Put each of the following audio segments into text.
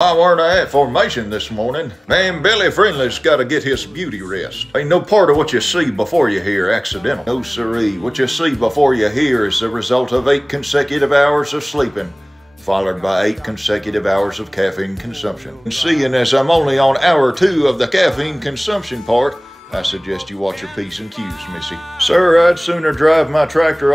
I weren't at formation this morning. Man, Billy Friendly's got to get his beauty rest. Ain't no part of what you see before you here accidental. No siree. What you see before you here is the result of eight consecutive hours of sleeping, followed by eight consecutive hours of caffeine consumption. And seeing as I'm only on hour two of the caffeine consumption part, I suggest you watch your P's and Q's, Missy. Sir, I'd sooner drive my tractor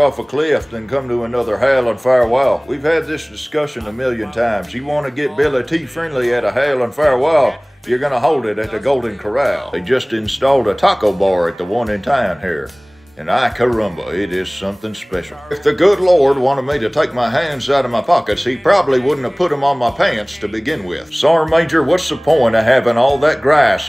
off a cliff than come to another hail and Farewell. We've had this discussion a million times. You want to get Billy T. Friendly at a hail and Farewell, you're going to hold it at the Golden Corral. They just installed a taco bar at the one in town here. And I caramba, it is something special. If the good Lord wanted me to take my hands out of my pockets, he probably wouldn't have put them on my pants to begin with. Sorry, Major, what's the point of having all that grass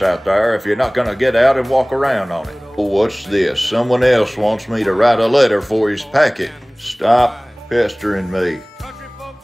out there if you're not going to get out and walk around on it? What's this? Someone else wants me to write a letter for his packet. Stop pestering me.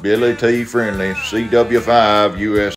Billy T. Friendly, CW5, US.